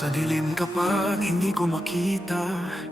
Sa dilim kapag hindi ko makita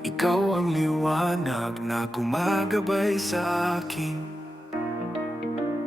Ikaw ang liwanag na gumagabay sa akin.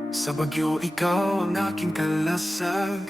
Sa bagyo ikaw ang aking kalasag.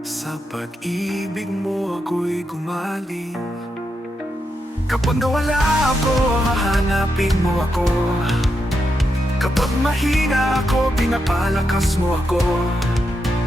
Sa pag-ibig mo ako'y gumaling. Kapag nawala ako, hahanapin mo ako. Kapag mahina ako, pinapalakas mo ako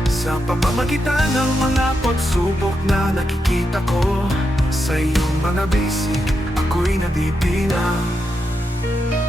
Sa pamamagitan ng mga pagsubok na nakikita ko Sa iyong mga basic, ako'y nabibina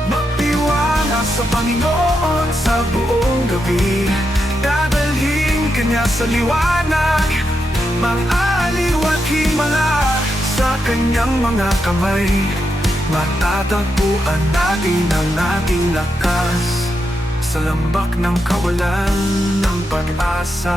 Magtiwala sa Panginoon sa buong gabi Dadalhin kanya sa liwanag. Mang-aaliw at himala sa kanyang mga kamay Matatagpuan natin ang ating lakas Sa lambak ng kawalan ng pag-asa.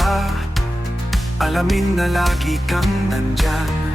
Alamin na lagi kang nandyan.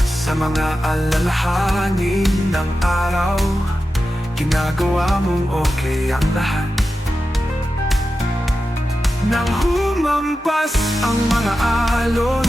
Sa mga alalahanin ng araw Ginagawa mong okay ang lahat. Nang humampas ang mga alon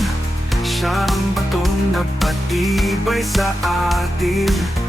Siya ang batong nagpatibay sa atin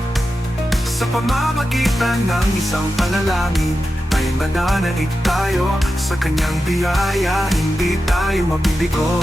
Sa pamamagitan ng isang panalangin Ay mananaig tayo. Sa kanyang biyaya Hindi tayo mabibigo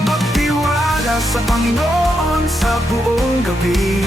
Magtiwala sa Panginoon sa buong gabi.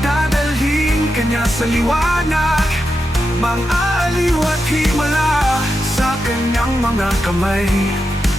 Dadalhin kanya sa liwanag. Mang-aaliw at himala sa kanyang mga kamay.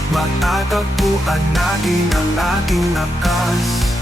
Matatagpuan natin ang ating lakas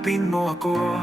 hanapin mo ako.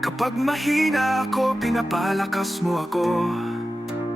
Kapag mahina ako, pinapalakas mo ako.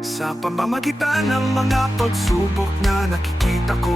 Sa pamamagitan ng mga pagsubok na nakikita ko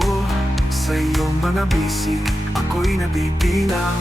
Sa iyong mga bisig, ako'y nabibina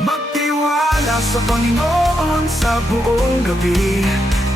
Magtiwala sa Panginoon sa buong gabi.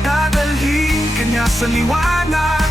Dadalhin kanya sa liwanag.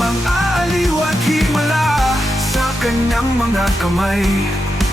Mang-aaliw at himala sa kanyang mga kamay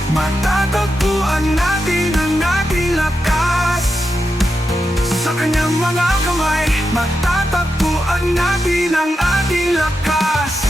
Matatagpuan natin ang ating lakas. Sa kanyang mga kamay Matatagpuan natin ang ating lakas.